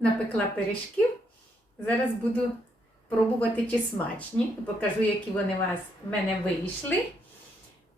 напекла пиріжків. Зараз буду пробувати, чи смачні. Покажу, які вони в мене вийшли.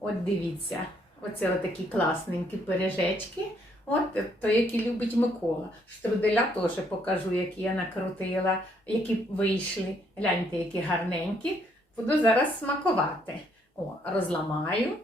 От дивіться, оце отакі класненькі пиріжечки. От то, які любить Микола. Штруделя теж покажу, які я накрутила, які вийшли. Гляньте, які гарненькі. Буду зараз смакувати. О, розламаю,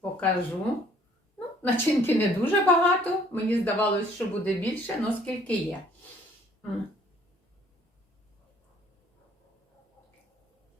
покажу. Начинки не дуже багато. Мені здавалось, що буде більше, але скільки є.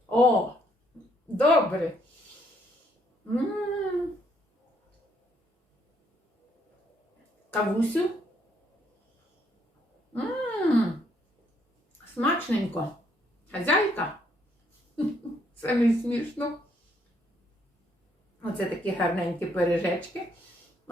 О, добре. М. Кавусю. М. Смачненько. Хазяйка. Це не смішно. Оце такі гарненькі пиріжечки.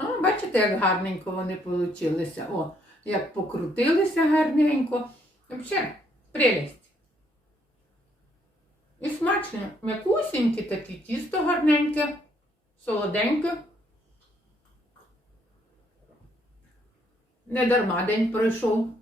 Ну, бачите, як гарненько вони получилися. О, як покрутилися гарненько. Взагалі, прелість. І смачні, м'якусінькі такі, тісто гарненьке, солоденьке. Не дарма день пройшов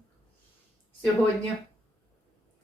сьогодні.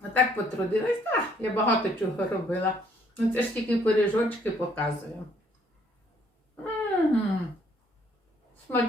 Отак потрудилась. Так, я багато чого робила. Ну це ж тільки пиріжочки показую.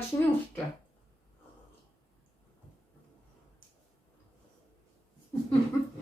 smaczniuszcze.